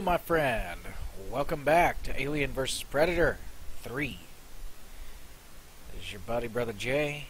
Hello, my friend. Welcome back to Alien vs. Predator 3. This is your buddy, Brother Jay.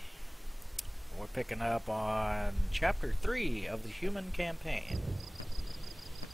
We're picking up on Chapter 3 of the Human Campaign.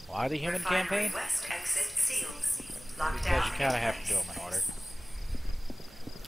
Why the Human Campaign? Exit sealed. Because you kind of have to do them in order.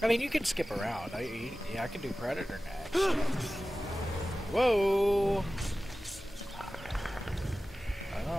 I mean, you can skip around. I, yeah, I can do Predator next. Whoa!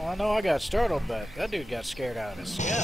I know, I got startled, but that dude got scared out of his skin.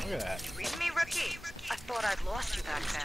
Look at that. Read me, rookie. I thought I'd lost you back there.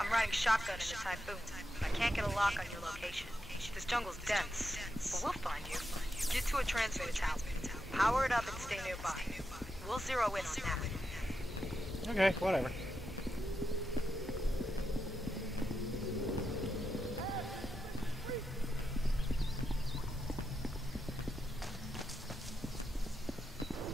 I'm riding shotgun in the Typhoon. I can't get a lock on your location. This jungle's dense, but we'll find you. Get to a transmitter tower. Power it up and stay nearby. We'll zero in on that. Okay, whatever.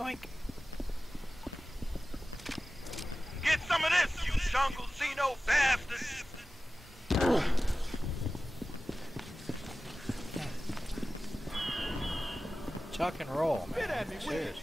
Yoink. Get some of this, you jungle Xeno bastard! Tuck and roll, man. Seriously.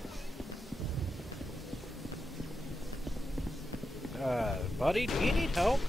Uh, buddy, do you need help?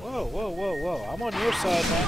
Whoa, whoa, whoa, whoa. I'm on your side, man.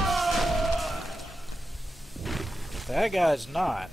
That guy's not.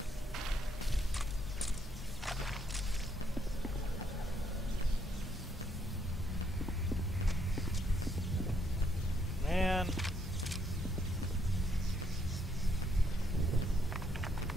Man.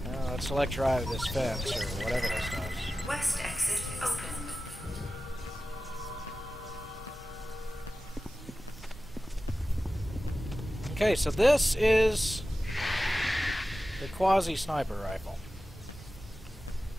Uh, let's select drive this fence or whatever this does. West exit opened. Okay, so this is the quasi sniper rifle.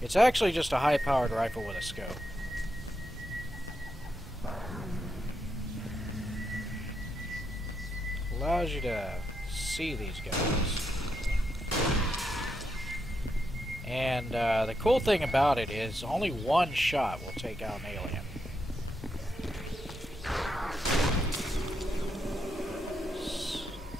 It's actually just a high powered rifle with a scope. Allows you to see these guys. And uh, the cool thing about it is only one shot will take out an alien.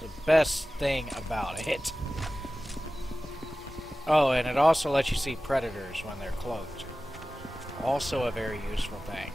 the best thing about it. Oh, and it also lets you see predators when they're cloaked. Also a very useful thing.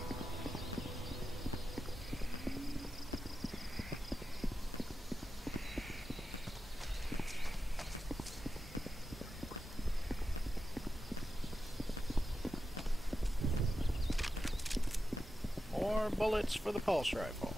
More bullets for the pulse rifle.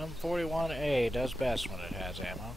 M41A does best when it has ammo.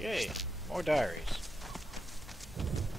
Yay, more diaries.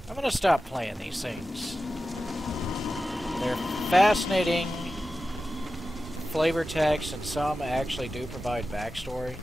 I'm gonna stop playing these things. They're fascinating flavor text, and some actually do provide backstory,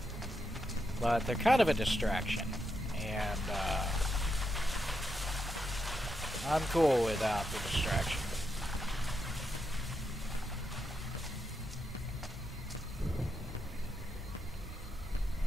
but they're kind of a distraction, and uh, I'm cool without uh, the distraction.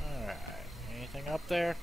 Alright, anything up there?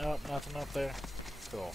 Nope, nothing up there. Cool.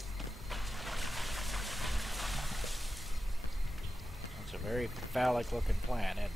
That's a very phallic looking plant, isn't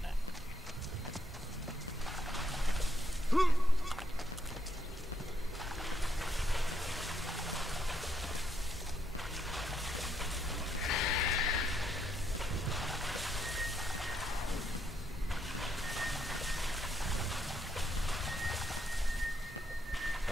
it?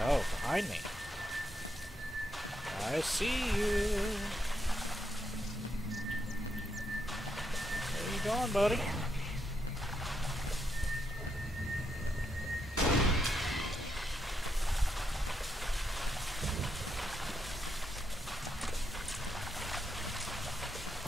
Oh, behind me. I see you. Where you going, buddy?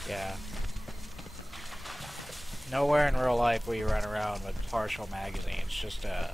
Yeah. Nowhere in real life will you run around with partial magazines. Just uh,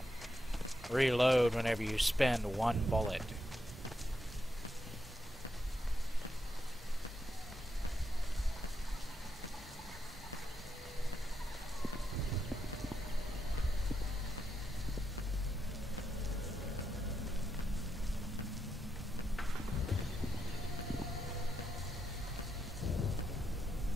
reload whenever you spend one bullet.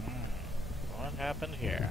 Hmm, happened here.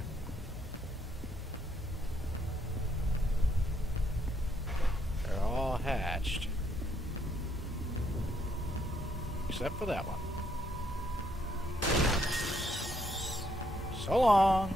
Except for that one. So long!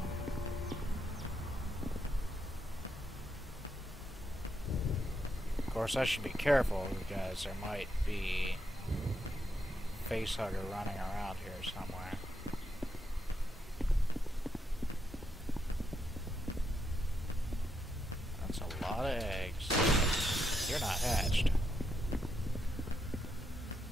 Of course, I should be careful because there might be facehugger running around here somewhere.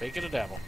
Of the devil.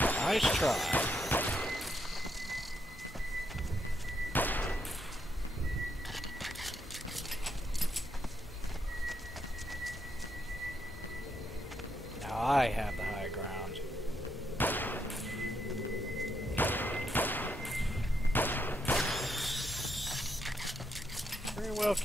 Nice try.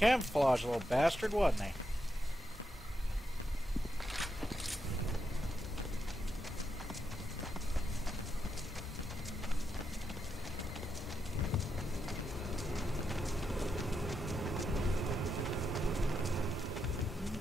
Well little bastard, wasn't he?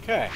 Okay.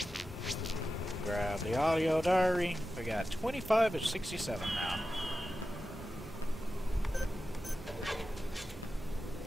Grab the audio diary. We got 25 of 67 now.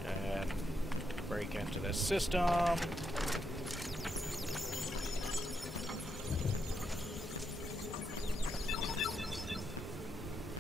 And break into the system.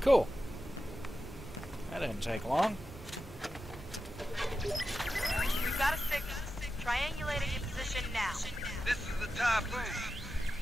Cool. That didn't take long. We've got a signal. Triangulating your position now. This is the Typhoon.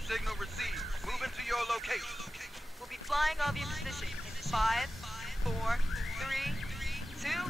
Signal received. Move into your location. We'll be flying over your position in five, four, three, two.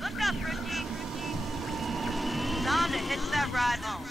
Look up, Ricky. Time to hitch that ride home.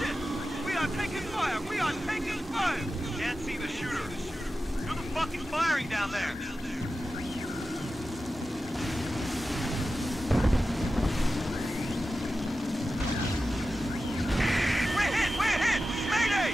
Shit! We are taking fire! We are taking fire! Can't see the shooter. Do the fucking firing down there! We're hit! We're hit! Mayday!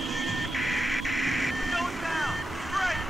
Going down! Great!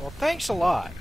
Well, thanks a lot.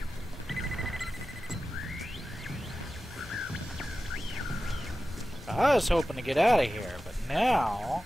I was hoping to get out of here, but now...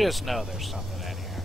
You just know there's something in here.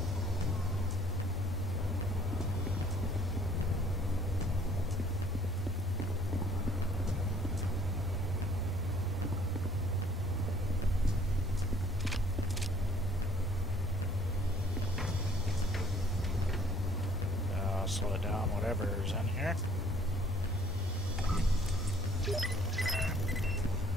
Uh, slow down whatever's in here.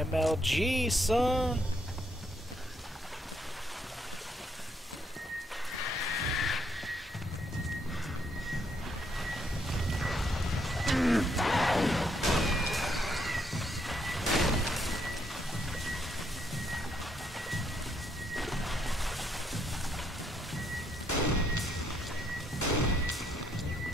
MLG, son.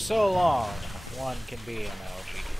so long, one can be an LGD.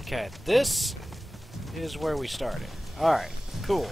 Okay, this is where we started. Alright, cool.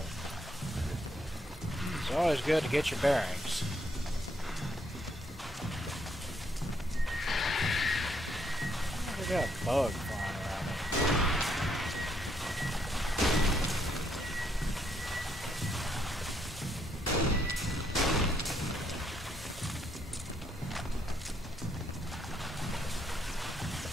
It's always good to get your bearings. We got a bug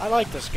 I like this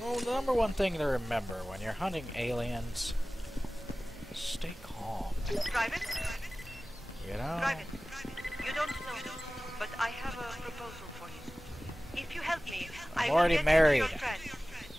well, the number one thing to remember when you're hunting aliens, stay calm. Private? You know. Private. You don't know, but I have a proposal for you. If you help me, I will already get married.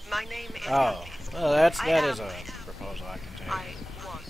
My name is Oh, well, that's I that is a proposal I can take. I was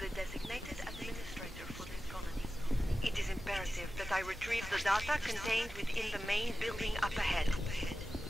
the designated administrator for this colony. It is imperative that I retrieve the data contained within the main building up ahead.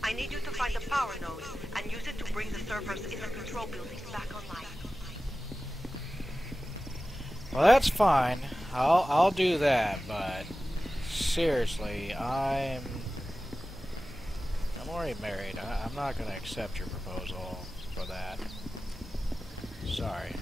I need you to find a power node and use it to bring the servers in the control building back online. Well, that's fine. I'll I'll do that, but seriously, I'm I'm already married. I, I'm not gonna accept your proposal for that. Sorry.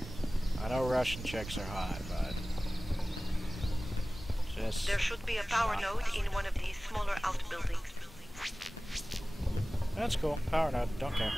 I know Russian chicks are hot, but just There should be a power node in one of these smaller outbuildings. that's cool. Power node. Don't care.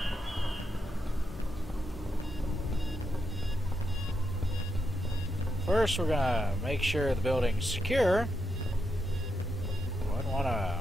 First, we're gonna make sure the building's secure. Wouldn't want to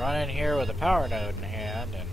run in here with a power node in hand and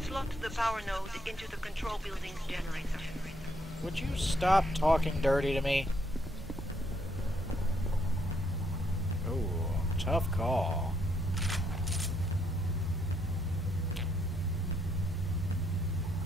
Slot the power node into the control building's generator. Would you stop talking dirty to me? Ooh, tough call.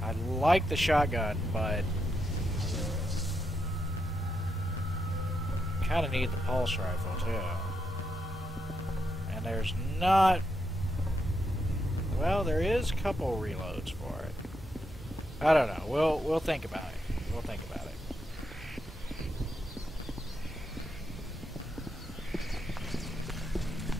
I like the shotgun, but kind of need the pulse rifle too. And there's not. Well, there is a couple reloads for it. I don't know. We'll we'll think about it. We'll think about it.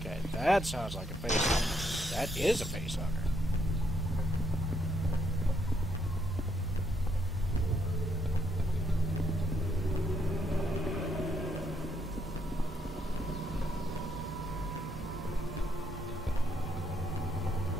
Okay, that sounds like a face. That is a face hugger.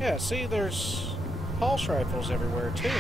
Yeah, see, there's pulse rifles everywhere too.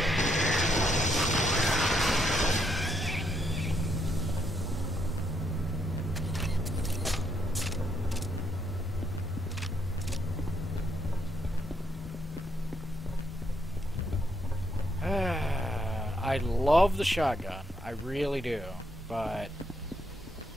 Ah, I love the shotgun. I really do. But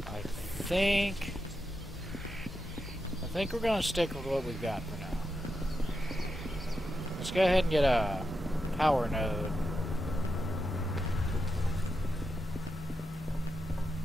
I think I think we're gonna stick with what we've got. Let's go ahead and get a power node.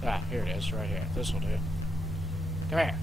Ah, here it is, right here. This will do. Come here.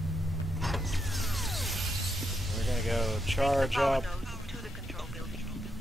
We're gonna go charge up. node to the control building.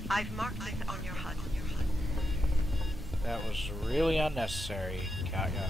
I've marked this on your HUD. That was really unnecessary, Katya.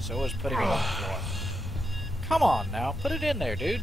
So was putting it on the floor. Come on now, put it in there, dude.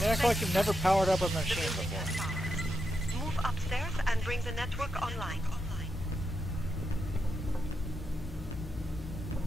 You act like you've never powered up a machine before. Move upstairs and bring the network online.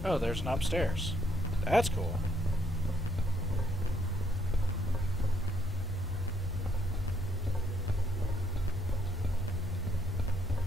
Oh, there's an upstairs. That's cool.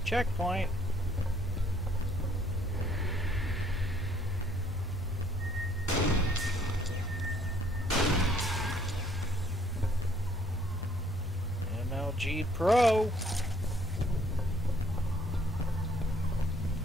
Checkpoint. MLG Pro.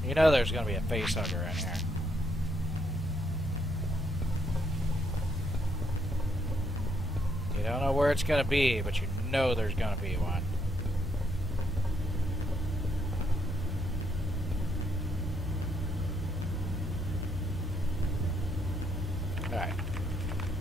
You know there's gonna be a face hugger in here. You don't know where it's gonna be, but you know there's gonna be one. Alright.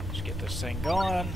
Let's get this thing going.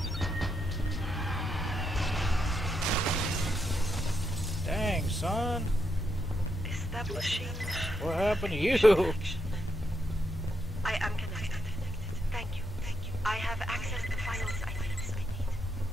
Dang, son. Establishing. What happened to you? I am connected. Thank you. Thank you. I have access to files I need.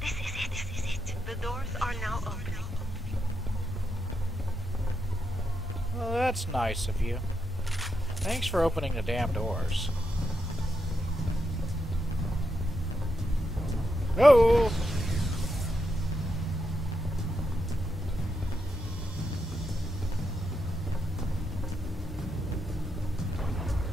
This is it. This is it. The doors are now opening. Well, that's nice of you. Thanks for opening the damn doors. Oh!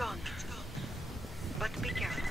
Gone. But be careful.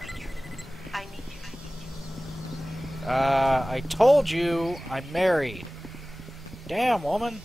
I need you. Uh, I told you I'm married. Damn, woman.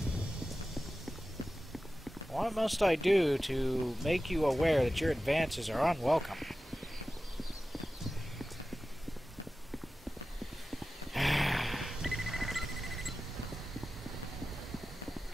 What must I do to make you aware that your advances are unwelcome?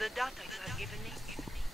The data you have given me,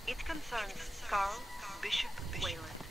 it concerns Karl Bishop Weyland,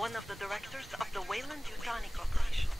one of the directors of the Weyland Yutani Corporation.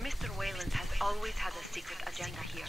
Mr. Weyland has always had a secret agenda here.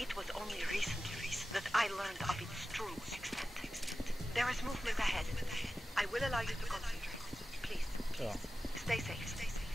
It was only recently that I learned of its true extent. There is movement ahead. I will allow you to concentrate. Please, So, stay safe. Stay safe.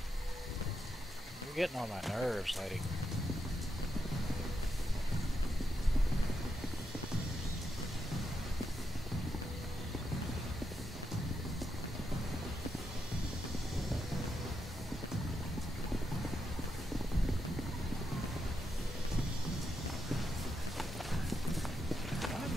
you're getting on my nerves, lady.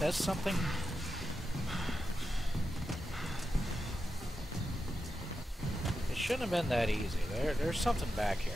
Miss something? It shouldn't have been that easy. There, there's something back here.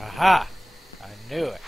Aha! I knew it.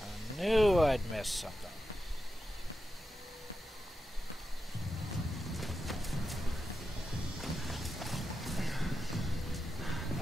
I knew I'd missed something.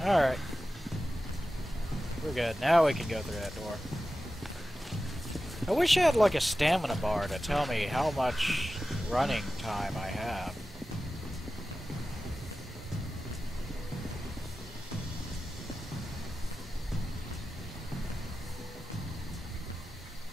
Alright. We're good. Now we can go through that door. I wish I had like a stamina bar to tell me how much running time I have.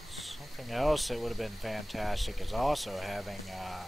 Something else that would have been fantastic is also having uh,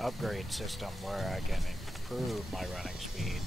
upgrade system where I can improve my running speed.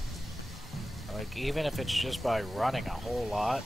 Like even if it's just by running a whole lot.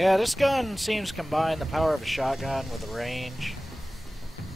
Yeah, this gun seems to combine the power of a shotgun with the range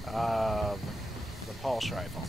of the pulse rifle.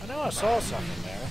I know I saw something there.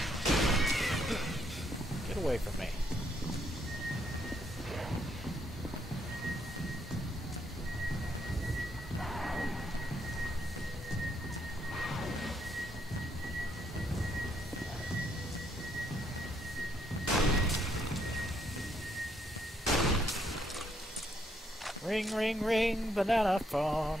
Ring, ring, ring, banana phone.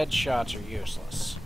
Headshots are useless.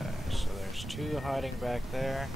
Okay, so there's two hiding back there.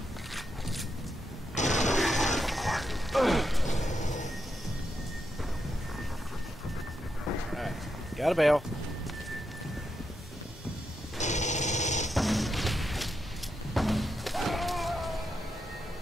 Alright, got a bail.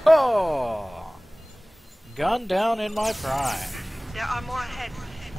Oh! Gun down in my prime.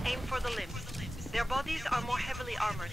Aim for the limbs. Their bodies are more heavily armored.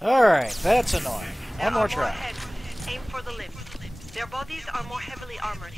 Alright, that's annoying. One more try. Aim for the limbs. Their bodies are more heavily armored.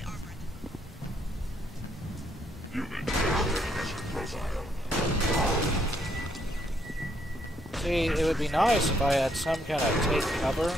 See, it would be nice if I had some kind of take cover.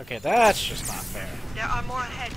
Okay, that's just not fair. There are more ahead.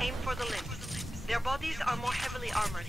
Aim for the limbs. Their bodies are more heavily armored.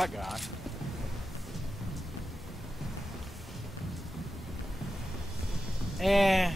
Shotgun. Eh.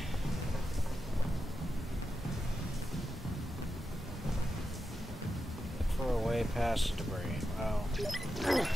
For a way past the debris. Oh.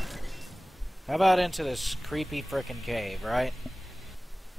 How about into this creepy frickin' cave, right?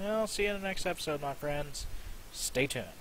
Well, see you in the next episode, my friends. Stay tuned.